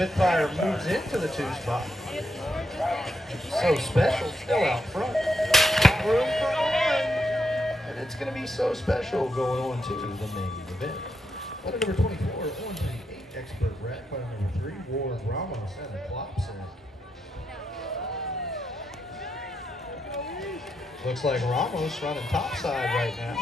Spitfire moves into the two spot. So special still out front. Room for one. And it's going to be so special going on to the main event. Letter number 24, on to the 8 expert rack. Fighter number 3, Ward Ramos and the. Looks like Ramos running topside right now.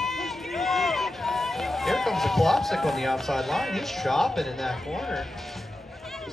Here comes the Klopsic on the outside line. He's chopping in that corner.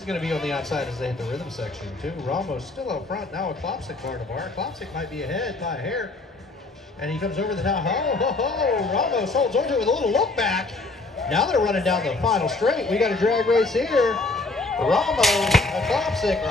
Going to be on the outside as they hit the rhythm section, too. Ramos still up front. Now Oklopcic bar to bar. Klopsic might be ahead by a hair. And he comes over the top. Ho, ho, ho. Ramos holds on to it with a little look back. Now they're running down the final straight. We got a drag race here. Ramos, Oklopcic.